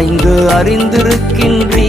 ஆய்ந்து அறிந்திருக்கின்றீ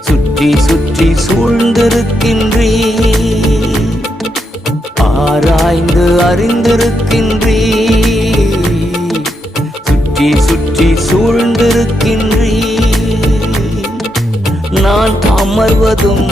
சுற்றி சுற்றி சூழ்ந்திருக்கின்றீ ஆராய்ந்து அறிந்திருக்கின்றீ சுற்றி சுற்றி சூழ்ந்திருக்கின்றீ நான் அமர்வதும்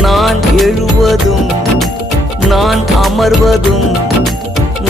நான் எழுவதும் நான் அமர்வதும்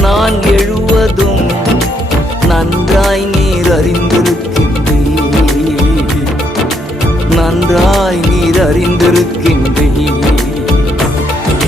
நான் எழுவதும் நன்றாய் நீர் அறிந்திருக்கின்றீர் நன்றாய் நீர் அறிந்திருக்கின்றீர்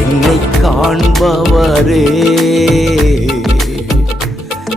என்னை காண்பவரே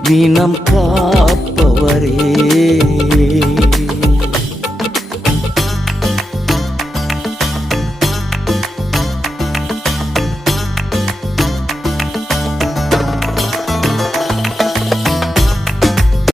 தினம் கா